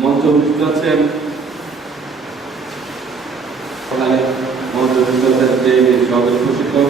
মঞ্চ উপস্থিত আছেন মঞ্চ উপস্থিত আছেন যে সহকারী প্রশিক্ষক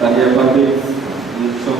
তারিয়া পাবলিক সহ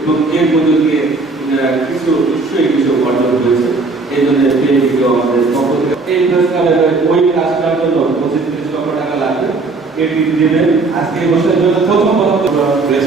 এবং এর মধ্যে দিয়ে কিছু বিষয় এই ওই কাজটার জন্য পঁচিশ ত্রিশ লক্ষ টাকা লাগবে। এটি দেবেন আজকে এই জন্য প্রথম প্রথম প্রেস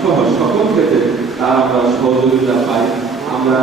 সহ সকল ক্ষেত্রে তার আমরা সহযোগিতা পাই। আমরা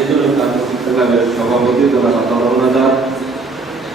এজন্য তার ক্লাবের সভাপতি তারা তরুণা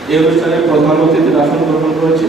এই অনুষ্ঠানে প্রধান অতিথির আসন গ্রহণ করেছে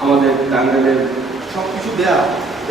আমাদের টাঙ্গাইলের সবকিছু দেয়া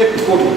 একটু কঠিন।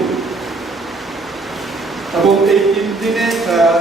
এবং এই তিন দিনে আহ,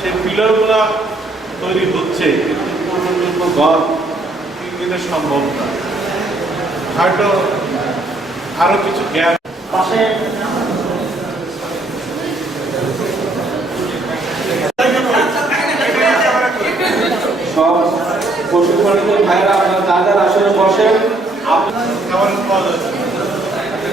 সেই পিলারগুলা তৈরি হচ্ছে। কিন্তু ঘর তিন দিনে সম্ভব না। হয়তো আরও কিছু গ্যাপ সব পশুপালিত ভাইরা আপনারা আসনে বসেন খাবার পাওয়া যাচ্ছে?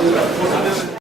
Thank you.